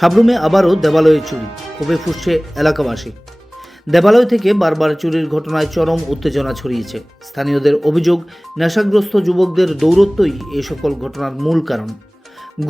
সাবরুমে আবারও দেবালয়ে চুরি, ক্ষোভে ফুসছে এলাকাবাসী। দেবালয় থেকে বারবার চুরির ঘটনায় চরম উত্তেজনা ছড়িয়েছে। স্থানীয়দের অভিযোগ, নেশাগ্রস্ত যুবকদের দৌরত্বই এ সকল ঘটনার মূল কারণ।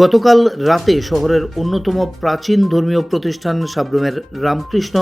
গতকাল রাতে শহরের অন্যতম প্রাচীন ধর্মীয় প্রতিষ্ঠান সাবরুমের রামকৃষ্ণ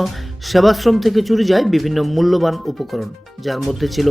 সেবাশ্রম থেকে চুরি যায় বিভিন্ন মূল্যবান উপকরণ, যার মধ্যে ছিল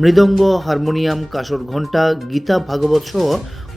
মৃদঙ্গ, হারমোনিয়াম, কাসর ঘণ্টা, গীতা, ভাগবত সহ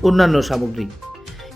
অন্যান্য সামগ্রী।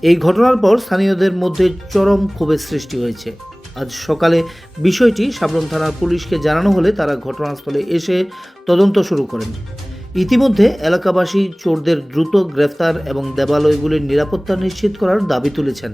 এই ঘটনার পর স্থানীয়দের মধ্যে চরম ক্ষোভের সৃষ্টি হয়েছে। আজ সকালে বিষয়টি সাবরুম থানার পুলিশকে জানানো হলে তারা ঘটনাস্থলে এসে তদন্ত শুরু করেন। ইতিমধ্যে এলাকাবাসী চোরদের দ্রুত গ্রেফতার এবং দেবালয়গুলির নিরাপত্তা নিশ্চিত করার দাবি তুলেছেন।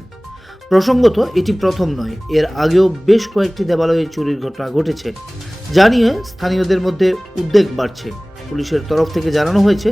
প্রসঙ্গত, এটি প্রথম নয়, এর আগেও বেশ কয়েকটি দেবালয়ে চুরির ঘটনা ঘটেছে, যা নিয়ে স্থানীয়দের মধ্যে উদ্বেগ বাড়ছে। পুলিশের তরফ থেকে জানানো হয়েছে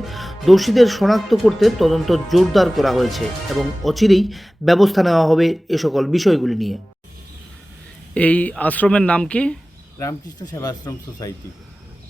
দোষীদের শনাক্ত করতে তদন্ত জোরদার করা হয়েছে এবং অচিরেই ব্যবস্থা নেওয়া হবে এ সকল বিষয়গুলি নিয়ে। এই আশ্রমের নাম কি? রামকৃষ্ণ সেবাশ্রম সোসাইটি।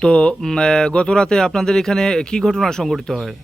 তো গত রাতে আপনাদের এখানে কি ঘটনা সংঘটিত হয়?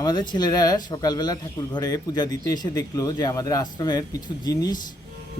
আমাদের ছেলেরা সকালবেলা ঠাকুর ঘরে পূজা দিতে এসে দেখল যে আমাদের আশ্রমের কিছু জিনিস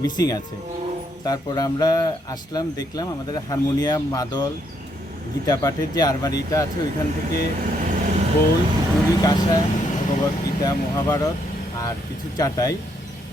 মিসিং আছে। তারপর আমরা আসলাম দেখলাম আমাদের হারমোনিয়াম মাদল গীতা পাঠের যে আলমারিটা আছে ওইখান থেকে ঢোল পুরি কাঁসা ভগবত গীতা মহাভারত আর কিছু চাটাই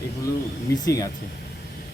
এগুলো মিসিং আছে।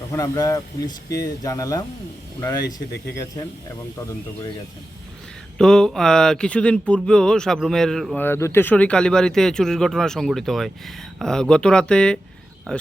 তখন আমরা পুলিশকে জানালাম ওনারা এসে দেখে গেছেন এবং তদন্ত করে গেছেন। তো কিছুদিন পূর্বেও সাবরুমের আহ, দৈত্যেশ্বরী কালীবাড়িতে চুরির ঘটনা সংঘটিত হয়। গত রাতে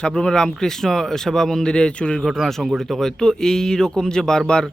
সাবরুমের রামকৃষ্ণ সেবা মন্দিরে চুরির ঘটনা সংঘটিত হয়। তো এই রকম যে বারবার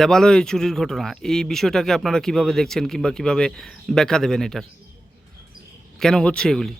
দেবালয়ে চুরির ঘটনা, এই বিষয়টাকে আপনারা কীভাবে দেখছেন কিংবা কীভাবে ব্যাখ্যা দেবেন এটার? কেন হচ্ছে এগুলি?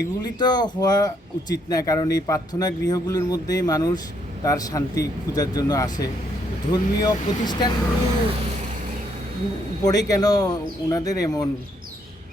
এগুলি তো হওয়া উচিত না, কারণ এই প্রার্থনা গৃহগুলোর মধ্যে মানুষ তার শান্তি খোঁজার জন্য আসে। ধর্মীয় প্রতিষ্ঠানগুলো উপরে কেন ওনাদের এমন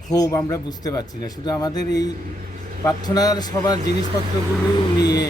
ক্ষোভ আমরা বুঝতে পারছি না। শুধু আমাদের এই প্রার্থনার সবার জিনিসপত্রগুলো নিয়ে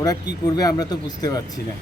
ওরা কি করবে আমরা তো বুঝতে পারছি না।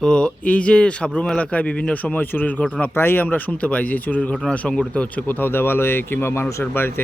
তো এই যে সাবরুম এলাকায় বিভিন্ন সময় চুরির ঘটনা প্রায়ই আমরা শুনতে পাই যে চুরির ঘটনা সংঘটিত হচ্ছে কোথাও দেওয়ালয়ে কিংবা মানুষের বাড়িতে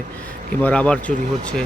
কিংবা রাবার চুরি হচ্ছে।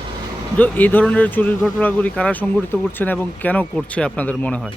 তো এই ধরনের চুরির ঘটনাগুলি কারা সংঘটিত করছেন এবং কেন করছে আপনাদের মনে হয়?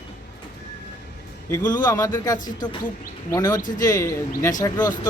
এগুলো আমাদের কাছে তো খুব মনে হচ্ছে যে নেশাগ্রস্ত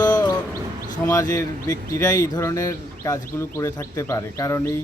সমাজের ব্যক্তিরাই এই ধরনের কাজগুলো করে থাকতে পারে। কারণ এই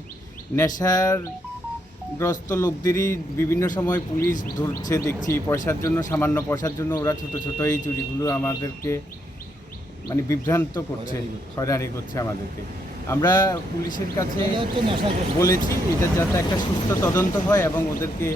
নেশার গ্রস্ত লোকদেরই বিভিন্ন সময় পুলিশ ধরছে, দেখছি পয়সার জন্য, সামান্য পয়সার জন্য ওরা ছোট ছোট এই চুরিগুলো আমাদেরকে মানে বিভ্রান্ত করছে, হয়রানি করছে আমাদেরকে। আমরা পুলিশের কাছে বলেছি, এটা যাতে একটা সুস্থ তদন্ত হয় এবং ওদেরকে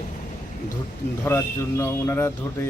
ধরার জন্য ওনারা ধরে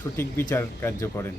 সঠিক বিচার কার্য করেন।